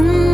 Mm-hmm.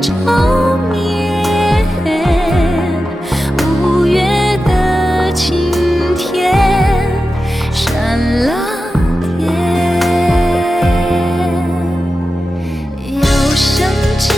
愁眠，五月的晴天。闪了电，有生之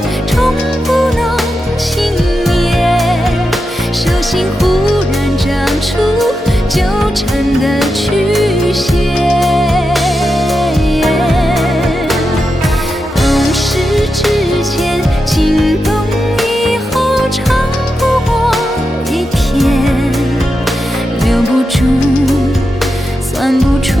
算不出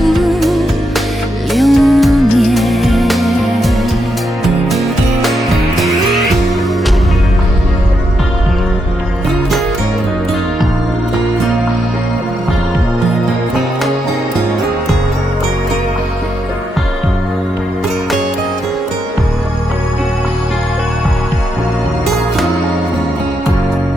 流年。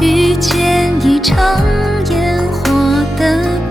遇见一场烟火的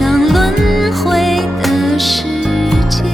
一张轮回的时间，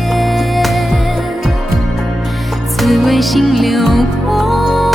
滋味心流过，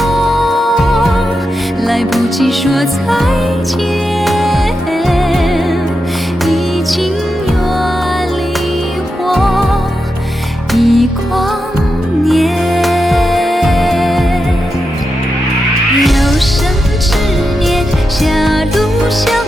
来不及说再见。已经远离我一光年。有生之年，狭路相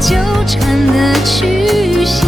纠缠的曲线。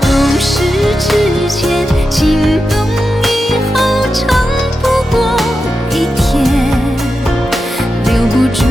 懂事之前，心动以后，长不过一天。留不住，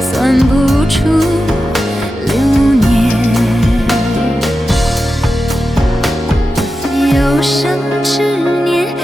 算不出流年。有生之，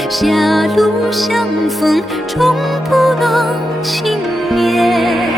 狭路相逢，终不能幸免。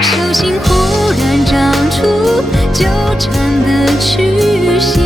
手心忽然长出纠缠的曲线。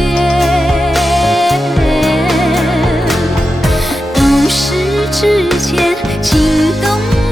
懂事之前，心动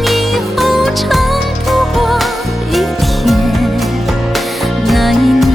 以后，长不过一天。那一年，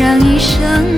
让一生